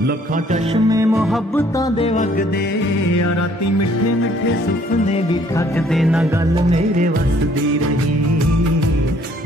ਲੱਖਾਂ ਚਸ਼ਮੇ ਮੁਹੱਬਤਾਂ ਦੇ ਵਗਦੇ ਆ, ਰਾਤੀ ਮਿੱਠੇ ਮਿੱਠੇ ਸੁਪਨੇ ਵੀ ਖੱਜਦੇ ਨਾ ਗੱਲ ਮੇਰੇ ਵਸਦੀ ਰਹੀ,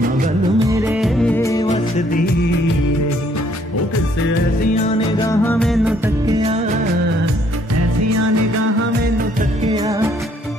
ਨਾ ਗੱਲ ਮੇਰੇ ਵਸਦੀ ਉਹ ਕਿਸੇ ਐਸੀਆਂ ਨਿਗਾਹਾਂ ਮੈਨੂੰ ਤੱਕਿਆ, ਐਸੀਆਂ ਨਿਗਾਹਾਂ ਮੈਨੂੰ ਤੱਕਿਆ,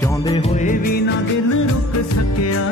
ਚਾਹੁੰਦੇ ਹੋਏ ਵੀ ਨਾ ਦਿਲ ਰੁਕ ਸਕਿਆ,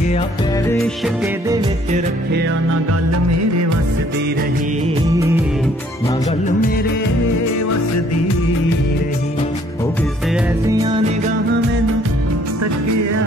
ਗਿਆ ਪੈਰ ਇਸ਼ਕੇ ਦੇ ਵਿੱਚ ਰੱਖਿਆ, ਨਾ ਗੱਲ ਮੇਰੇ ਵਸਦੀ ਰਹੀ। ਗੱਲ ਮੇਰੇ ਵਸਦੀ ਰਹੀ। ਉਹ ਕਿਸੇ ਐਸੀਆਂ ਨਿਗਾਹਾਂ ਮੈਨੂੰ ਤੱਕਿਆ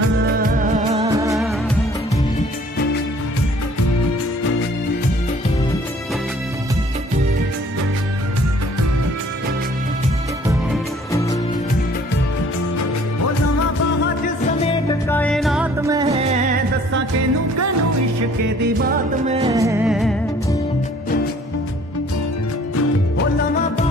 ਉਹ ਨਵਾਂ ਬਾਹਾਂ 'ਚ ਸਮੇਟ ਕਾਇਨਾਤ ਮੈਂ। ਦੱਸਾਂ ਕਿਨੂੰ ਕਨੂੰ ਇਸ਼ਕੇ ਦੀ ਬਾਤ ਮੈਂ।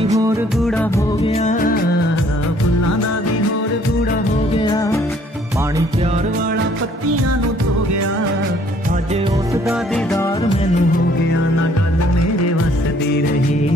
ਵੀ ਹੋਰ ਗੂੜਾ ਹੋ ਗਿਆ, ਫੁੱਲਾਂ ਦਾ ਵੀ ਹੋਰ ਗੂੜਾ ਹੋ ਗਿਆ। ਪਾਣੀ ਪਿਆਰ ਵਾਲਾ ਪੱਤੀਆਂ ਨੂੰ ਧੋ ਗਿਆ, ਅੱਜ ਉਸ ਦਾ ਦੀਦਾਰ ਮੈਨੂੰ ਹੋ ਗਿਆ। ਨਾ ਗੱਲ ਮੇਰੇ ਵਸਦੀ ਰਹੀ,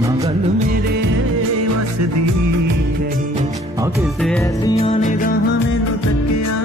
ਨਾ ਗੱਲ ਮੇਰੇ ਵਸਦੀ ਰਹੀ। ਆ ਕਿਸੇ ਐਸੀਆਂ ਨਿਗਾਹਾਂ ਮੈਨੂੰ ਤੱਕਿਆ,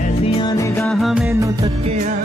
ਐਸੀਆਂ ਨਿਗਾਹਾਂ ਮੈਨੂੰ ਤੱਕਿਆ।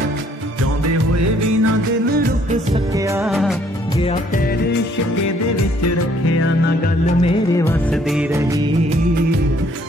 ਰੱਖਿਆ ਨਾ ਗੱਲ ਮੇਰੇ ਵਸਦੀ ਰਹੀ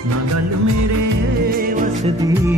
ਨਾ ਗੱਲ ਮੇਰੇ ਵਸਦੀ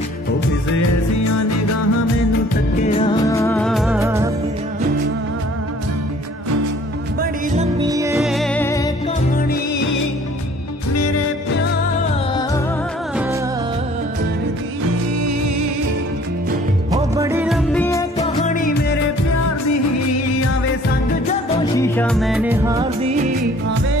ਜਦੋਂ ਸ਼ੀਸ਼ਾ ਮੈਨੇ ਹਾਰ ਦੀ ਆਵੇ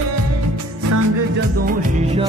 ਸੰਗ ਜਦੋਂ ਸ਼ੀਸ਼ਾ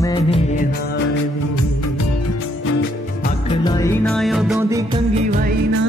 ਮੈਨੇ ਹਾਰ ਦੀ ਅੱਖ ਲਾਈ ਨਾ ਉਦੋਂ ਦੀ ਕੰਗੀ ਵਾਈ ਨਾ,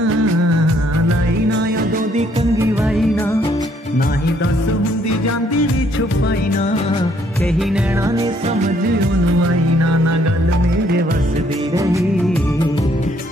ਲਾਈ ਨਾ ਉਦੋਂ ਦੀ ਕੰਗੀ ਵਾਈ ਨਾ। ਨਾ ਹੀ ਦੱਸ ਹੁੰਦੀ ਜਾਂਦੀ ਵੀ ਛੁਪਾਈ ਨਾ, ਕਹੀ ਨੈਣਾ ਨੇ ਸਮਝ ਉਹਨੂੰ ਆਈ ਨਾ। ਨਾ ਗੱਲ ਮੇਰੇ ਵਸਦੀ ਰਹੀ,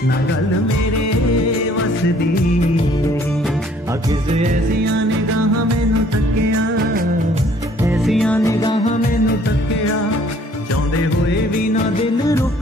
ਨਾ ਗੱਲ ਮੇਰੇ ਵਸਦੀ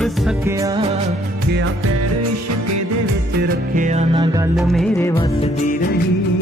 ਸਕਿਆ ਕਿਆ ਪੈਰ ਇਸ਼ਕੇ ਦੇ ਵਿੱਚ ਰੱਖਿਆ, ਨਾ ਗੱਲ ਮੇਰੇ ਵਸਦੀ ਰਹੀ,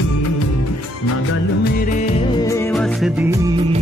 ਨਾ ਗੱਲ ਮੇਰੇ ਵੱਸ ਦੀ।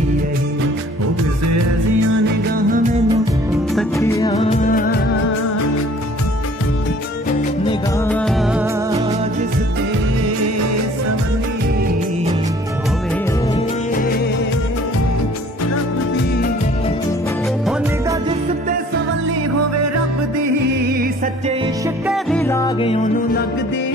ਸੱਚੇ ਇਸ਼ਕ ਦੀ ਲਾਗ ਉਹਨੂੰ ਲੱਗਦੀ।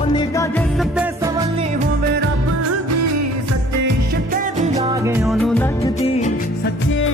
ਉਹ ਨਿਗਾਹ ਜਿਸ ਤੇ ਸਵੱਲੀ ਹੋਵੇ ਰੱਬ ਦੀ। ਸੱਚੇ ਇਸ਼ਕ ਦੀ ਲਾਗ ਉਹਨੂੰ ਲੱਗਦੀ। ਸੱਚੇ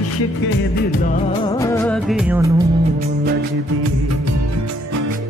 ਇਸ਼ਕ ਦੀ ਲਾਗ ਉਹਨੂੰ ਲੱਗਦੀ।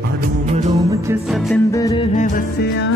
ਆ ਰੋਮ ਰੋਮ ਚ ਸਤਿੰਦਰ ਹੈ ਵਸਿਆ।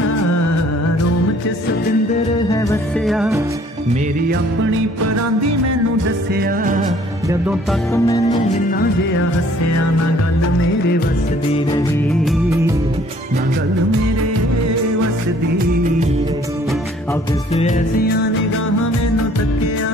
ਰੋਮ ਚ ਸਤਿੰਦਰ ਹੈ ਵਸਿਆ। ਮੇਰੀ ਆਪਣੀ ਪਰਾਂਦੀ ਮੈਨੂੰ ਦੱਸਿਆ, ਜਦੋਂ ਤੱਕ ਮੈਨੂੰ ਜਿੰਨਾ ਜਿਹਾ ਹੱਸਿਆ, ਨਾ ਗੱਲ ਮੇਰੇ ਵਸਦੀ ਰਹੀ, ਨਾ ਗੱਲ ਮੇਰੇ ਵਸਦੀ ਅਬ ਕਿਸੇ ਐਸੀਆਂ ਨਿਗਾਹਾਂ ਮੈਨੂੰ ਤੱਕਿਆ,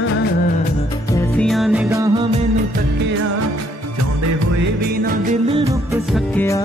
ਐਸੀਆਂ ਨਿਗਾਹਾਂ ਮੈਨੂੰ ਤੱਕਿਆ, ਚਾਹੁੰਦੇ ਹੋਏ ਵੀ ਨਾ ਦਿਲ ਰੁਕ ਸਕਿਆ,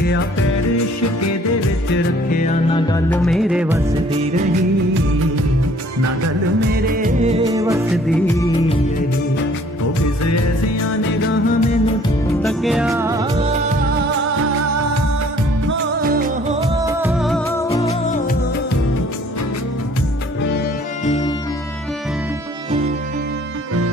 ਗਿਆ ਪੈਰ ਇਸ਼ਕੇ ਦੇ ਵਿੱਚ ਰੱਖਿਆ, ਨਾ ਗੱਲ ਮੇਰੇ ਵਸ